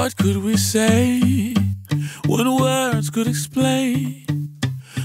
What could we say? What words could explain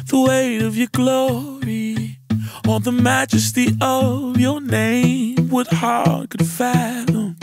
the weight of your glory or the majesty of your name? What heart could fathom?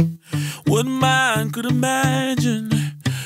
What mind could imagine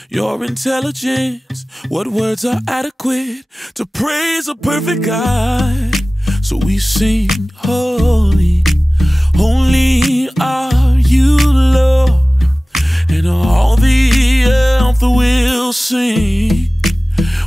your intelligence? What words are adequate to praise a perfect God? So we sing, Holy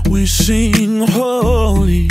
We sing, Holy,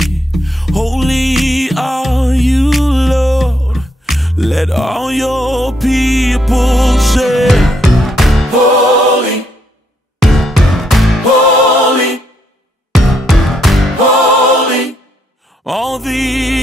Holy are you, Lord. Let all your people say, Holy, Holy, Holy. All the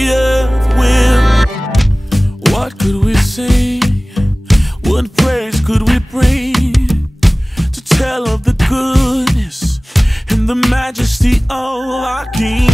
majesty of our King?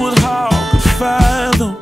What heart could fathom?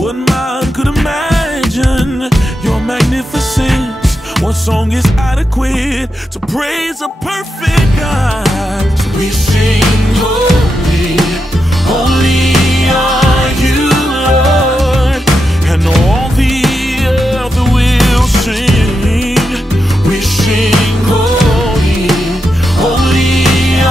What mind could imagine your magnificence? What song is adequate to praise a perfect God? We sing holy,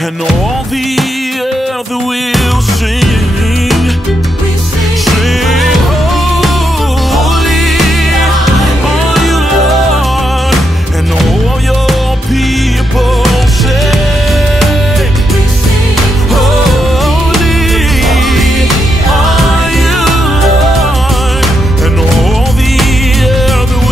and all the.